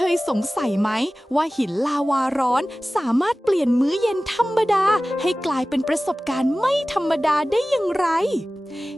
เคยสงสัยไหม ว่าหินลาวาร้อนสามารถเปลี่ยนมื้อเย็นธรรมดา ให้กลายเป็นประสบการณ์ไม่ธรรมดาได้อย่างไร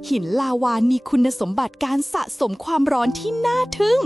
หินลาวามีคุณสมบัติการสะสมความร้อนที่น่าทึ่ง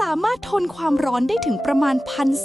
สามารถทนความร้อนได้ถึงประมาณ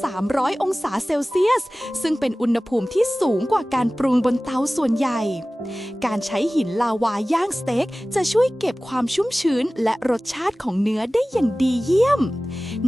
1,300 องศาเซลเซียส ซึ่งเป็นอุณหภูมิที่สูงกว่าการปรุงบนเตาส่วนใหญ่ การใช้หินลาวาย่างสเต็กจะช่วยเก็บความชุ่มชื้นและรสชาติของเนื้อได้อย่างดีเยี่ยม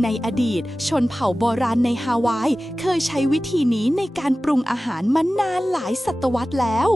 ในอดีตชนเผ่าโบราณในฮาวาย เคยใช้วิธีนี้ในการปรุงอาหารมานานหลายศตวรรษแล้ว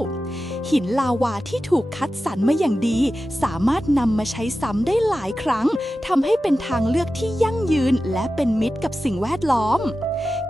หินลาวาที่ถูกคัดสรรมาอย่างดี สามารถนำมาใช้ซ้ำได้หลายครั้งทำให้เป็นทางเลือกที่ยั่งยืน และเป็นมิตรกับสิ่งแวดล้อม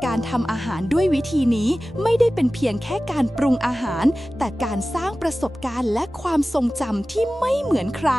การทำอาหารด้วยวิธีนี้ไม่ได้เป็นเพียงแค่การปรุงอาหาร แต่การสร้างประสบการณ์และความทรงจำที่ไม่เหมือนใคร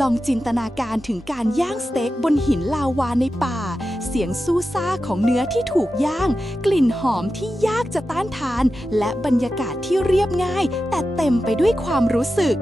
ลองจินตนาการถึงการย่างสเต็กบนหินลาวาในป่า เสียงสู้ซ่าของเนื้อที่ถูกย่าง กลิ่นหอมที่ยากจะต้านทาน และบรรยากาศที่เรียบง่าย แต่เต็มไปด้วยความรู้สึก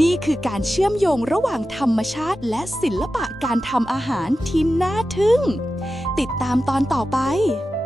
นี่คือการเชื่อมโยงระหว่างธรรมชาติและศิลปะการทำอาหารที่น่าทึ่ง ติดตามตอนต่อไป